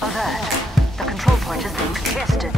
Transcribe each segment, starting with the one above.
Alert. The control point is being contested.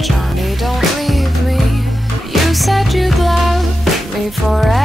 Johnny, don't leave me. You said you'd love me forever.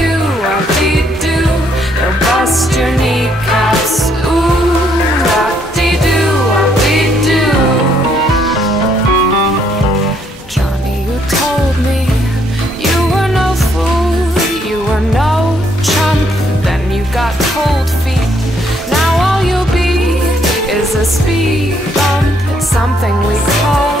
the speed bump, something we call,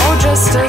oh, just a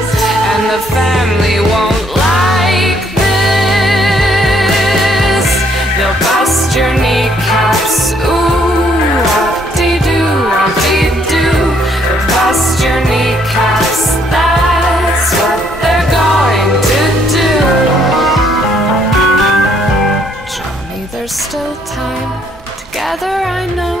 there's still time. Together I know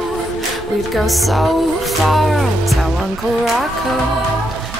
we'd go so far. I'll tell Uncle Rocco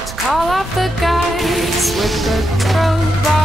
to call off the guys with the crowbar.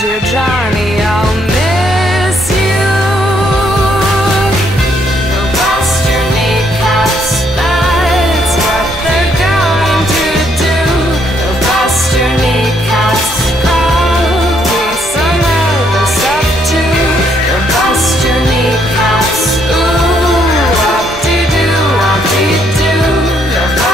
dear Johnny.